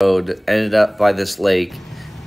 road, ended up by this lake,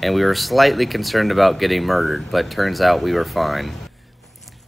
and we were slightly concerned about getting murdered, but turns out we were fine.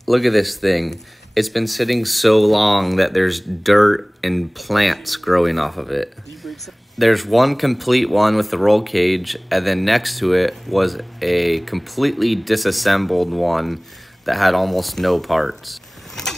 Look at this thing. It's been sitting so long that there's dirt and plants growing off of it. There's one complete one with the roll cage, and then next to it was a completely disassembled one that had almost no parts.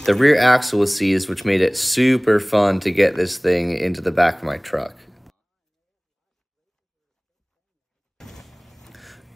The rear axle was seized, which made it super fun to get this thing into the back of my truck.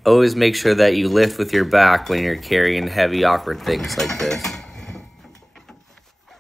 Always make sure that you lift with your back when you're carrying heavy, awkward things like this.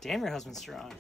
Damn, your husband's strong.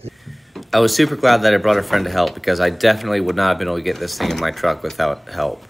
I was super glad that I brought a friend to help because I definitely would not have been able to get this thing in my truck without help.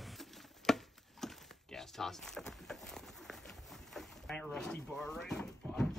Yeah, it's toss it. Giant rusty bar right on the bottom.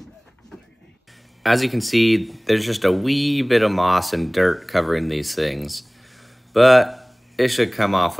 As you can see, there's just a wee bit of moss and dirt covering these things, but it should come off